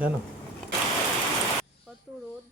জানো? রোদ।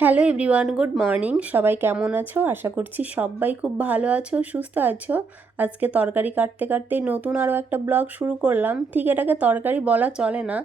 Hello everyone, good morning. সবাই কেমন আছো? আশা করছি সবাই খুব ভালো আছো, সুস্থ আছো। আজকে তরকারি কাটতে কাটতেই নতুন আরও একটা ব্লগ শুরু করলাম। ঠিক এটাকে তরকারি বলা চলে না।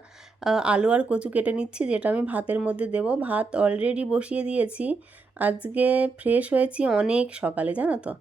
আলু আর কচু কেটে নিচ্ছি, যেটা আমি ভাতের মধ্যে দেব। ভাত অলরেডি বসিয়ে দিয়েছি। আজকে ফ্রেশ হয়েছি অনেক সকালে, জানো তো?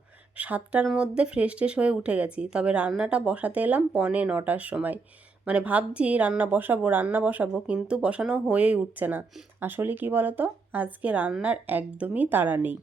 সাতটার মধ্যে ফ্রেশ ট্রেশ হয়ে উঠে গেছি। তবে রান্নাটা বসাতে এলাম পনে নটার সময়। মানে ভাবছি রান্না বসাবো রান্না বসাবো, কিন্তু বসানো হয়েই উঠছে না। আসলে কি বলতো? আজকে রান্নার একদমই তাড়া নেই।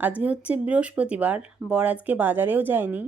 আজকে হচ্ছে বৃহস্পতিবার, বর আজকে বাজারেও যায়নি।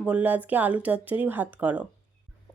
বলল, আজকে আলু চচ্চড়ি ভাত করো।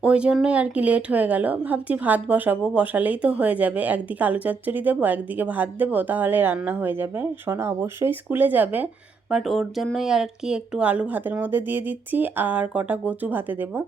ওই জন্যই আর কি লেট হয়ে গেল। ভাবছি ভাত বসাবো, বসালেই তো হয়ে যাবে। একদিকে আলু চচ্চড়ি দেবো, একদিকে ভাত দেবো, তাহলে রান্না হয়ে যাবে। সোনা অবশ্যই স্কুলে যাবে বাট ওর জন্যই আর কি একটু আলু ভাতের মধ্যে দিয়ে দিচ্ছি, আর কটা কচু ভাতে দেবো।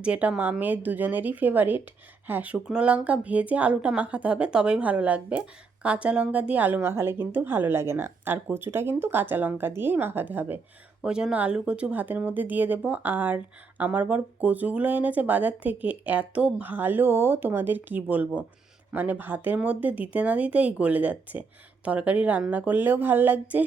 যেটা মা মেয়ের দুজনেরই ফেভারিট হ্যাঁ শুকনো লঙ্কা ভেজে আলুটা মাখাতে হবে, তবেই ভালো লাগবে। কাঁচা লঙ্কা দিয়ে আলু মাখালে কিন্তু ভালো লাগে না। আর কচুটা কিন্তু কাঁচা লঙ্কা দিয়েই মাখাতে হবে। ওই জন্য আলু, কচু ভাতের মধ্যে দিয়ে দেবো। আর আমার বর কচুগুলো এনেছে বাজার থেকে, এত ভালো তোমাদের কি বলব? মানে ভাতের মধ্যে দিতে না দিতেই গলে যাচ্ছে। তরকারি রান্না করলেও ভালো লাগছে,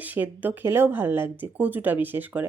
সেদ্ধ খেলেও ভালো লাগছে, কচুটা বিশেষ করে।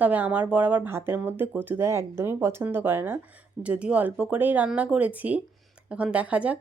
তবে আমার বর আবার ভাতের মধ্যে কচু দেয় একদমই পছন্দ করে না। যদিও অল্প করেই রান্না করেছি। এখন দেখা যাক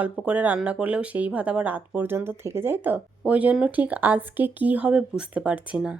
অল্প করে রান্না করলেও সেই ভাত আবার রাত পর্যন্ত থেকে যায় তো? ওই জন্য ঠিক আজকে কি হবে বুঝতে পারছি না।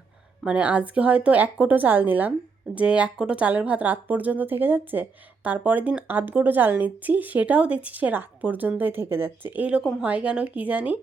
মানে আজকে হয়তো এক কোটো চাল নিলাম, যে এক কোটো চালের ভাত রাত পর্যন্ত থেকে যাচ্ছে, তারপরের দিন আধ কোটো চাল নিচ্ছি, সেটাও দেখছি সে রাত পর্যন্তই থেকে যাচ্ছে। এইরকম হয় কেন কি জানি?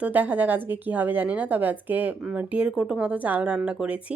তো দেখা যাক আজকে কি হবে জানি না, তবে আজকে দেড় কোটো মতো চাল রান্না করেছি।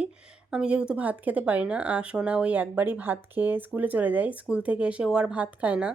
আমি যেহেতু ভাত খেতে পারি না, আর সোনা ওই একবারই ভাত খেয়ে স্কুলে চলে যায়। স্কুল থেকে এসে ও আর ভাত খায় না।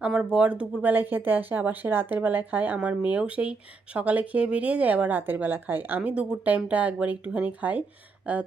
আমার বর দুপুরবেলায় খেতে আসে, আবার সে রাতের বেলায় খায়। আমার মেয়েও সেই সকালে খেয়ে বেরিয়ে যায়, আবার রাতের বেলা খায়। আমি দুপুর টাইমটা একবার একটুখানি খাই।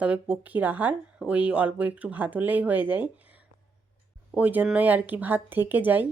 তবে পক্ষীর আহার, ওই অল্প একটু ভাত হলেই হয়ে যায়। ওই জন্যই আর কি ভাত থেকে যাই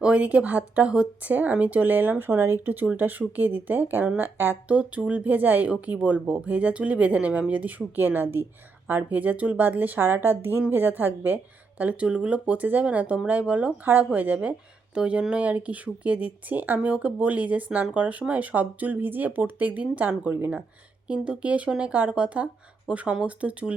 ওইদিকে ভাতটা হচ্ছে, আমি চলে এলাম সোনার একটু চুলটা শুকিয়ে দিতে। কেননা এত চুল ভেজায় ও কি বলব, ভেজা চুলই বেঁধে নেবে, আমি যদি শুকিয়ে না দিই। আর ভেজা চুল বাঁধলে সারাটা দিন ভেজা থাকবে, তাহলে চুলগুলো পচে যাবে না, তোমরাই বলো, খারাপ হয়ে যাবে। তো ওই জন্যই আর কি শুকিয়ে দিচ্ছি। আমি ওকে বলি যে, স্নান করার সময় সব চুল ভিজিয়ে প্রত্যেক দিন চান করবি না। কিন্তু কে শোনে কার কথা? ও সমস্ত চুল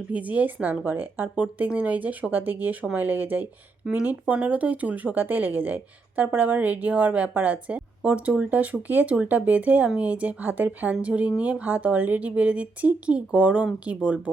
ভিজিয়েই স্নান করে। আর প্রত্যেক দিন ওই যে শোকাতে গিয়ে সময় লেগে যায়। মিনিট পনেরো তো ওই চুল শোকাতেই লেগে যায়। তারপর আবার রেডি হওয়ার ব্যাপার আছে। ওর চুলটা শুকিয়ে চুলটা বেঁধে আমি এই যে ভাতের ফ্যান ঝুড়ি নিয়ে ভাত অলরেডি বেড়ে দিচ্ছি। কি গরম, কি বলব?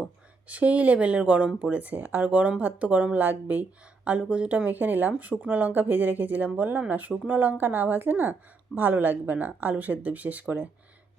সেই লেভেলের গরম পড়েছে। আর গরম ভাত তো গরম লাগবেই। আলু কচুটা মেখে নিলাম। শুকনো লঙ্কা ভেজে রেখেছিলাম। বললাম, না, শুকনো লঙ্কা না ভাজলে না ভালো লাগবে না। আলু সেদ্ধ বিশেষ করে।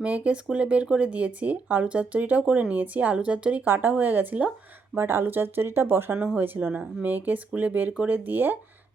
মেয়েকে স্কুলে বের করে দিয়েছি, আলু চচ্চড়িটাও করে নিয়েছি। আলু চচ্চড়ি কাটা হয়ে গেছিল বাট আলু চচ্চড়িটা বসানো হয়েছিল না। মেয়েকে স্কুলে বের করে দিয়ে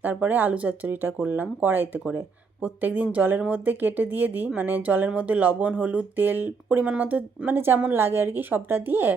তারপরে আলু চচ্চড়িটা করলাম কড়াইতে করে। প্রত্যেক দিন জলের মধ্যে কেটে দিয়ে দিই মানে জলের মধ্যে লবণ, হলুদ, তেল, পরিমাণ মতো মানে যেমন লাগে আর কি, সবটা দিয়ে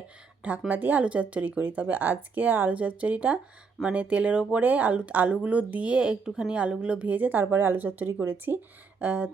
ঢাকনা দিয়ে আলু চচ্চড়ি করি। তবে আজকে আলু চচ্চড়িটা মানে তেলের ওপরে আলু, আলুগুলো দিয়ে একটুখানি আলুগুলো ভেজে তারপরে আলু চচ্চড়ি করেছি।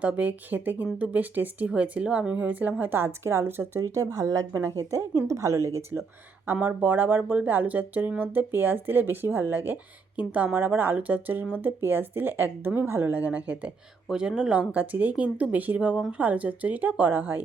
তবে খেতে কিন্তু বেশ টেস্টি হয়েছিল। আমি ভেবেছিলাম হয়তো আজকের আলু চচ্চড়িটা ভালো লাগবে না খেতে, কিন্তু ভালো লেগেছিল। আমার বর আবার বলবে, আলু চচ্চড়ির মধ্যে পেঁয়াজ দিলে বেশি ভালো লাগে। কিন্তু আমার আবার আলু চচ্চড়ির মধ্যে পেঁয়াজ দিলে একদমই ভালো লাগে না খেতে। ওই জন্য লঙ্কা চিরেই কিন্তু বেশিরভাগ অংশ আলু চচ্চড়িটা করা হয়।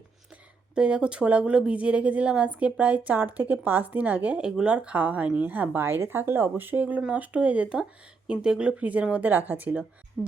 তো এই দেখো ছোলাগুলো ভিজিয়ে রেখেছিলাম আজকে প্রায় চার থেকে পাঁচ দিন আগে। এগুলো আর খাওয়া হয়নি। হ্যাঁ বাইরে থাকলে অবশ্যই এগুলো নষ্ট হয়ে যেত, কিন্তু এগুলো ফ্রিজের মধ্যে রাখা ছিল।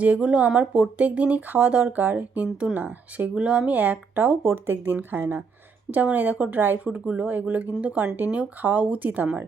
যেগুলো আমার প্রত্যেক দিনই খাওয়া দরকার, কিন্তু না, সেগুলো আমি একটাও প্রত্যেক দিন খাই না। যেমন এই দেখো ড্রাই ফ্রুটগুলো, এগুলো কিন্তু কন্টিনিউ খাওয়া উচিত আমার।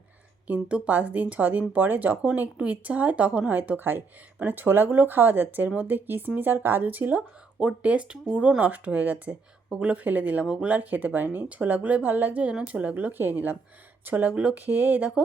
কিন্তু পাঁচ দিন, ছ দিন পরে যখন একটু ইচ্ছা হয় তখন হয়তো খাই। মানে ছোলাগুলো খাওয়া যাচ্ছে, এর মধ্যে কিশমিশ আর কাজু ছিল, ওর টেস্ট পুরো নষ্ট হয়ে গেছে। ওগুলো ফেলে দিলাম, ওগুলো আর খেতে পারিনি। ছোলাগুলোই ভালো লাগছে ওই জন্য ছোলাগুলো খেয়ে নিলাম। ছোলাগুলো খেয়ে এই দেখো,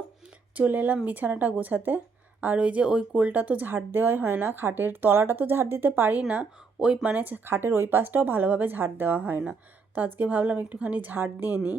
চলে এলাম বিছানাটা গোছাতে। আর ওই যে ওই কোলটা তো ঝাড় দেওয়াই হয় না, খাটের তলাটা তো ঝাড় দিতে পারি না, ওই মানে খাটের ওই পাশটাও ভালোভাবে ঝাড় দেওয়া হয় না। তো আজকে ভাবলাম একটুখানি ঝাড় দিয়ে নিই,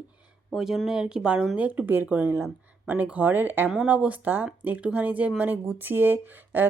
ওই জন্যই আর কি বারণ দিয়ে একটু বের করে নিলাম। মানে ঘরের এমন অবস্থা, একটুখানি যে মানে গুছিয়ে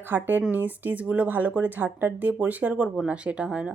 খাটের নিচ টিচগুলো ভালো করে ঝাড়টার দিয়ে পরিষ্কার করব না, সেটা হয় না।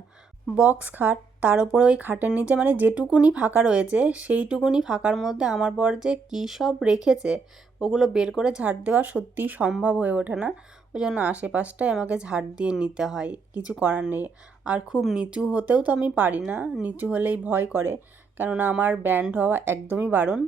বক্স খাট, তার উপরে ওই খাটের নিচে মানে যেটুকুনি ফাঁকা রয়েছে, সেইটুকুনি ফাঁকার মধ্যে আমার বর যে কী সব রেখেছে, ওগুলো বের করে ঝাড় দেওয়া সত্যিই সম্ভব হয়ে ওঠে না। ওই জন্য আশেপাশটাই আমাকে ঝাড় দিয়ে নিতে হয়, কিছু করার নেই। আর খুব নিচু হতেও তো আমি পারি না, নিচু হলেই ভয় করে। কেননা আমার ব্যান্ড হওয়া একদমই বারণ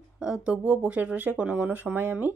তবুও বসে বসে কোনো কোনো সময় আমি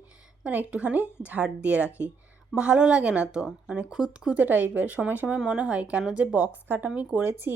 মানে একটুখানি ঝাড় দিয়ে রাখি। ভালো লাগে না তো মানে খুঁতখুঁতে টাইপের সময় সময় মনে হয়, কেন যে বক্স খাট আমি করেছি,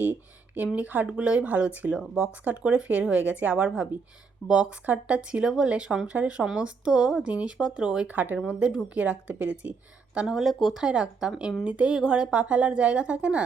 এমনি খাটগুলোই ভালো ছিল। বক্স খাট করে ফের হয়ে গেছে, আবার ভাবি। বক্স খাটটা ছিল বলে সংসারের সমস্ত জিনিসপত্র ওই খাটের মধ্যে ঢুকিয়ে রাখতে পেরেছি। তা না হলে কোথায় রাখতাম? এমনিতেই ঘরে পা ফেলার জায়গা থাকে না?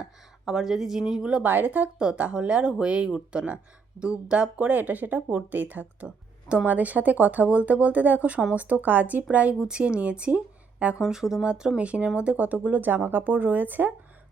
আবার যদি জিনিসগুলো বাইরে থাকতো, তাহলে আর হয়েই উঠতো না। দুপ দাপ করে এটা সেটা পড়তেই থাকতো। তোমাদের সাথে কথা বলতে বলতে দেখো, সমস্ত কাজই প্রায় গুছিয়ে নিয়েছি। এখন শুধুমাত্র মেশিনের মধ্যে কতগুলো জামা কাপড় রয়েছে,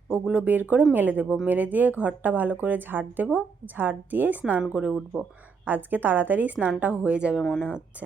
ওগুলো বের করে মেলে দেবো। মেলে দিয়ে ঘরটা ভালো করে ঝাড় দেবো, ঝাড় দিয়ে স্নান করে উঠবো। আজকে তাড়াতাড়ি স্নানটা হয়ে যাবে মনে হচ্ছে।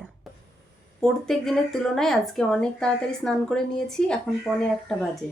প্রত্যেক দিনের তুলনায় আজকে অনেক তাড়াতাড়ি স্নান করে নিয়েছি, এখন পনে একটা বাজে।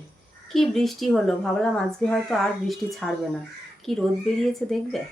কি বৃষ্টি হলো? ভাবলাম আজকে হয়তো আর বৃষ্টি ছাড়বে না। কি রোদ বেরিয়েছে দেখবে?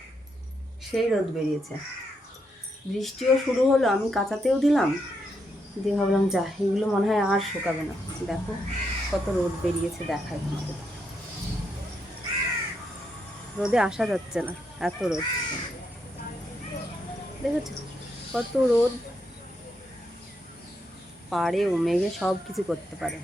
সেই রোদ বেরিয়েছে। বৃষ্টিও শুরু হলো, আমি কাঁচাতেও দিলাম। দিয়ে ভাবলাম, যা, এগুলো মনে হয় আর শুকাবে না। দেখো, কত রোদ বেরিয়েছে দেখায় তোমাকে রোদে আসা যাচ্ছে না, এত রোদ। দেখেছ? কত রোদ। পারে ও মেঘে সব কিছু করতে পারে।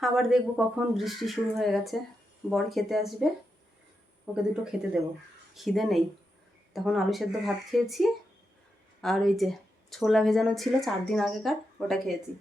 আবার দেখব কখন বৃষ্টি শুরু হয়ে গেছে। বর খেতে আসবে, ওকে দুটো খেতে দেবো। খিদে নেই। তখন আলু সেদ্ধ ভাত খেয়েছি, আর ওই যে ছোলা ভেজানো ছিল চার দিন আগেকার, ওটা খেয়েছি।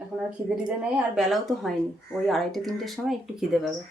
এখন আর খিদে টিদে নেই, আর বেলাও তো হয়নি। ওই আড়াইটে, তিনটের সময় একটু খিদে পাবে।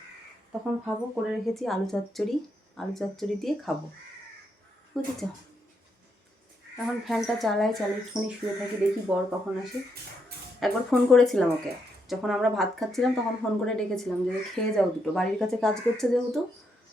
তখন খাব, করে রেখেছি আলু চচ্চড়ি। আলু চচ্চড়ি দিয়ে খাব। বুঝেছ? এখন ফ্যানটা চালাই চালাই একটুখানি শুয়ে থাকি, দেখি বর কখন আসে। একবার ফোন করেছিলাম ওকে। যখন আমরা ভাত খাচ্ছিলাম, তখন ফোন করে ডেকেছিলাম যে, খেয়ে যাও দুটো। বাড়ির কাছে কাজ করছে যেহেতু।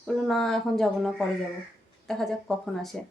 বলল, না, এখন যাব না, পরে যাব। দেখা যাক কখন আসে।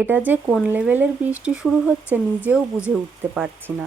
এটা যে কোন লেভেলের বৃষ্টি শুরু হচ্ছে নিজেও বুঝে উঠতে পারছি না।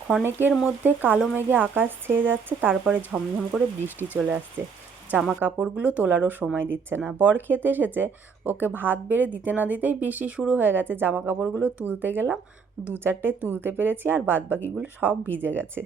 ক্ষণেকের মধ্যে কালো মেঘে আকাশ ছেয়ে যাচ্ছে, তারপরে ঝমঝম করে বৃষ্টি চলে আসছে। জামা কাপড়গুলো তোলারও সময় দিচ্ছে না। বর খেতে এসেছে, ওকে ভাত বেড়ে দিতে না দিতেই বৃষ্টি শুরু হয়ে গেছে। জামা কাপড়গুলো তুলতে গেলাম, দু চারটে তুলতে পেরেছি আর বাদ বাকিগুলো সব ভিজে গেছে।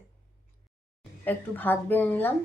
একটু ভাত বেড়ে নিলাম,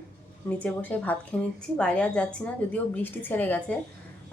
নিচে বসে ভাত খেয়ে নিচ্ছি। বাইরে আর যাচ্ছি না, যদিও বৃষ্টি ছেড়ে গেছে,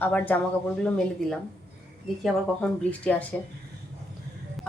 আবার জামা কাপড়গুলো মেলে দিলাম। দেখি আবার কখন বৃষ্টি আসে।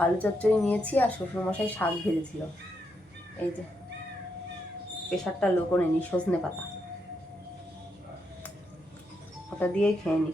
আলু চচ্চড়ি নিয়েছি আর শ্বশুরমশাই শাক ভেজেছিল। এই যে, প্রেশারটা লো করে নি সজনে পাতা। ওটা দিয়েই খেয়ে নি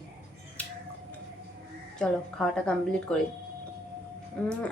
চলো, খাওয়াটা কমপ্লিট করি।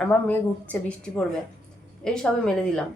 আমার মেঘ উঠছে, বৃষ্টি পড়বে। এই সবই মেলে দিলাম।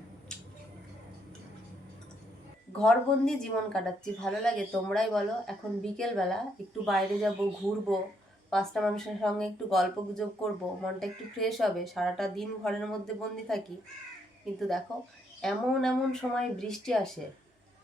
ঘরবন্দি জীবন কাটাচ্ছি, ভালো লাগে তোমরাই বলো। এখন বিকেলবেলা, একটু বাইরে যাব, ঘুরবো। পাঁচটা মানুষের সঙ্গে একটু গল্প গুজব করব, মনটা একটু ফ্রেশ হবে, সারাটা দিন ঘরের মধ্যে বন্দি থাকি। কিন্তু দেখো, এমন এমন সময় বৃষ্টি আসে,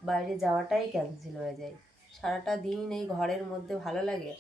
বাইরে যাওয়াটাই ক্যান্সেল হয়ে যায়। সারাটা দিন এই ঘরের মধ্যে ভালো লাগে,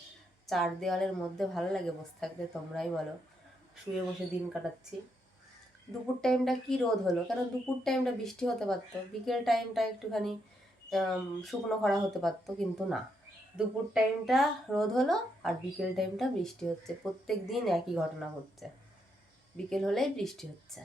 চার দেওয়ালের মধ্যে ভালো লাগে বসে থাকতে, তোমরাই বলো। শুয়ে বসে দিন কাটাচ্ছি। দুপুর টাইমটা কি রোদ হলো? কেন দুপুর টাইমটা বৃষ্টি হতে পারতো? বিকেল টাইমটা একটুখানি শুকনো খরা হতে পারতো, কিন্তু না। দুপুর টাইমটা রোদ হলো আর বিকেল টাইমটা বৃষ্টি হচ্ছে। প্রত্যেক দিন একই ঘটনা হচ্ছে বিকেল হলেই বৃষ্টি হচ্ছে।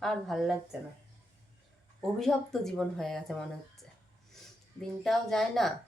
আর ভালো লাগছে না। অভিশপ্ত জীবন হয়ে গেছে মনে হচ্ছে। দিনটাও যায় না।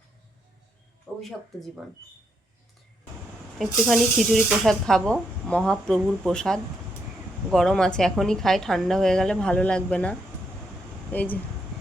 অভিশপ্ত জীবন। একটুখানি খিচুড়ি প্রসাদ খাব। মহাপ্রভুর প্রসাদ। গরম আছে, এখনই খাই। ঠান্ডা হয়ে গেলে ভালো লাগবে না। এই যে,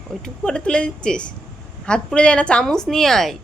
ওইটুকু করে তুলে দিচ্ছিস? হাত পুড়ে যায় না, চামচ নিয়ে আয়।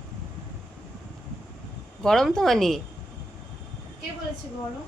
গরম তো মানে? কে বলেছে গরম?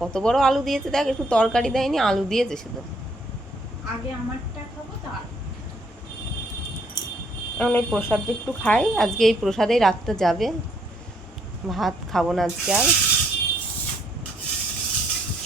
কত বড় আলু দিয়েছে দেখ একটু তরকারি দেয়নি আলু দিয়েছে শুধু। আগে আমারটা খাব তার এখন এই প্রসাদটা একটু খাই আজকে এই প্রসাদেই রাতটা যাবে। ভাত খাব না আজকে আর।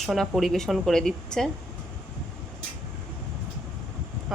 সোনা পরিবেশন করে দিচ্ছে।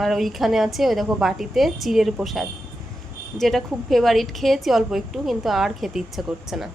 আর ওইখানে আছে ওই দেখো বাটিতে চিড়ের প্রসাদ। যেটা খুব ফেভারিট খেয়েছি, অল্প একটু, কিন্তু আর খেতে ইচ্ছা করছে না।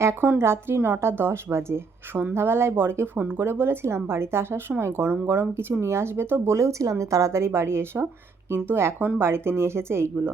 এখন রাত্রি নটা দশ বাজে। সন্ধ্যাবেলায় বরকে ফোন করে বলেছিলাম, বাড়িতে আসার সময় গরম গরম কিছু নিয়ে আসবে তো? বলেওছিলাম যে, তাড়াতাড়ি বাড়ি এসো। কিন্তু এখন বাড়িতে নিয়ে এসেছে এইগুলো।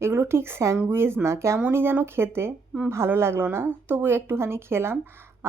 এগুলো ঠিক স্যাঙ্গুয়েজ না, কেমনই যেন খেতে। ভালো লাগল না। তবু একটুখানি খেলাম।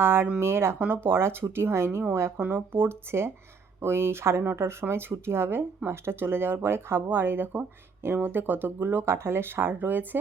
আর মেয়ের এখনও পড়া ছুটি হয়নি, ও এখনও পড়ছে। ওই সাড়ে নটার সময় ছুটি হবে। মাস্টার চলে যাওয়ার পরে খাব। আর এই দেখো এর মধ্যে কতকগুলো কাঁঠালের সার রয়েছে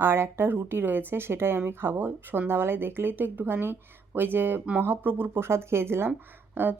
আর একটা রুটি রয়েছে, সেটাই আমি খাব। সন্ধ্যাবেলায় দেখলেই তো একটুখানি ওই যে মহাপ্রভুর প্রসাদ খেয়েছিলাম।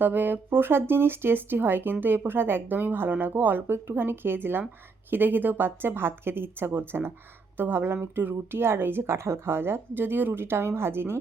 তবে প্রসাদ জিনিস টেস্টি হয়, কিন্তু এ প্রসাদ একদমই ভালো না গো। অল্প একটুখানি খেয়েছিলাম, খিদে খিদেও পাচ্ছে, ভাত খেতে ইচ্ছা করছে না। তো ভাবলাম একটু রুটি আর এই যে কাঁঠাল খাওয়া যাক। যদিও রুটিটা আমি ভাজিনি,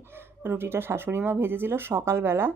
রুটিটা শাশুড়ি মা ভেজেছিল সকালবেলা,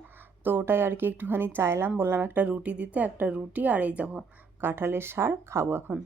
তো ওটাই আর কি একটুখানি চাইলাম। বললাম, একটা রুটি দিতে, একটা রুটি আর এই দেখো, কাঁঠালের সার খাব এখন।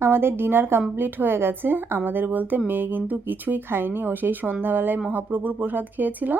আমাদের ডিনার কমপ্লিট হয়ে গেছে। আমাদের বলতে মেয়ে কিন্তু কিছুই খায়নি। ও সেই সন্ধ্যাবেলায় মহাপ্রভুর প্রসাদ খেয়েছিল।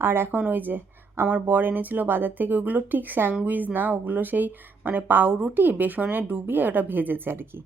আর এখন ওই যে আমার বর এনেছিল বাজার থেকে, ওগুলো ঠিক স্যান্ডউইচ না, ওগুলো সেই মানে পাউরুটি, বেসনে ডুবিয়ে ওটা ভেজেছে আর কি।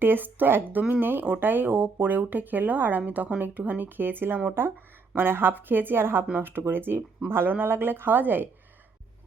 টেস্ট তো একদমই নেই, ওটাই ও পড়ে উঠে খেলো আর আমি তখন একটুখানি খেয়েছিলাম ওটা। মানে হাফ খেয়েছি আর হাফ নষ্ট করেছি। ভালো না লাগলে খাওয়া যায়।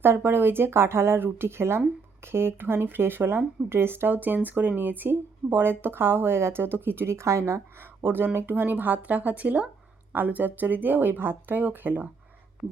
তারপরে ওই যে কাঁঠাল আর রুটি খেলাম। খেয়ে একটুখানি ফ্রেশ হলাম। ড্রেসটাও চেঞ্জ করে নিয়েছি। বরের তো খাওয়া হয়ে গেছে, ও তো খিচুড়ি খায় না। ওর জন্য একটুখানি ভাত রাখা ছিল, আলু চচ্চড়ি দিয়ে ওই ভাতটাই ও খেলো।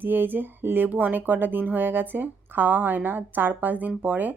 দিয়ে এই যে লেবু অনেক কটা দিন হয়ে গেছে, খাওয়া হয় না। চার পাঁচ দিন পরে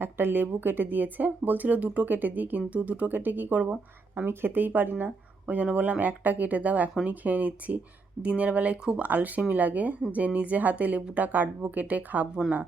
একটা লেবু কেটে দিয়েছে। বলছিল দুটো কেটে দিই, কিন্তু দুটো কেটে কি করব? আমি খেতেই পারি না। ওই জন্য বললাম, একটা কেটে দাও, এখনই খেয়ে নিচ্ছি। দিনের বেলায় খুব আলসেমি লাগে যে নিজে হাতে লেবুটা কাটবো, কেটে খাব না।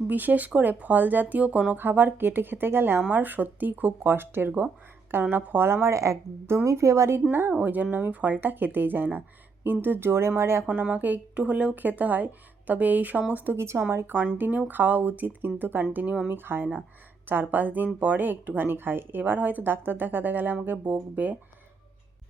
বিশেষ করে ফল জাতীয় কোনো খাবার কেটে খেতে গেলে আমার সত্যিই খুব কষ্টের গো। কেননা ফল আমার একদমই ফেভারিট না, ওই জন্য আমি ফলটা খেতেই যাই না। কিন্তু জোরে মারে এখন আমাকে একটু হলেও খেতে হয়। তবে এই সমস্ত কিছু আমার কন্টিনিউ খাওয়া উচিত, কিন্তু কন্টিনিউ আমি খাই না। চার পাঁচ দিন পরে একটুখানি খাই। এবার হয়তো ডাক্তার দেখাতে গেলে আমাকে বকবে।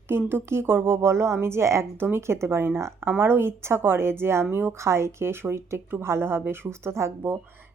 কিন্তু কি করব বলো? আমি যে একদমই খেতে পারি না। আমারও ইচ্ছা করে যে আমিও খাই, খেয়ে শরীরটা একটু ভালো হবে, সুস্থ থাকব।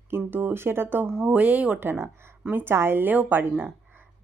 কিন্তু সেটা তো হয়েই ওঠে না। আমি চাইলেও পারি না।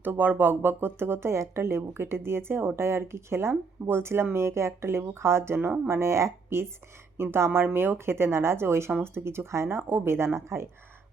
তো বর বক বক করতে করতে একটা লেবু কেটে দিয়েছে, ওটাই আর কি খেলাম। বলছিলাম মেয়েকে একটা লেবু খাওয়ার জন্য মানে এক পিস কিন্তু আমার মেয়েও খেতে নারাজ ওই সমস্ত কিছু খায় না, ও বেদানা খায়।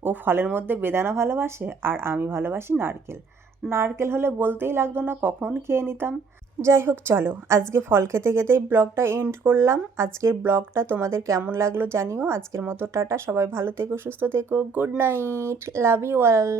ও ফলের মধ্যে বেদানা ভালোবাসে, আর আমি ভালোবাসি নারকেল। নারকেল হলে বলতেই লাগতো না, কখন খেয়ে নিতাম। যাই হোক, চলো। আজকে ফল খেতে খেতেই ব্লগটা এন্ড করলাম। আজকের ব্লগটা তোমাদের কেমন লাগল জানিও। আজকের মতো টাটা। সবাই ভালো থেকো, সুস্থ থেকো। Good night love you all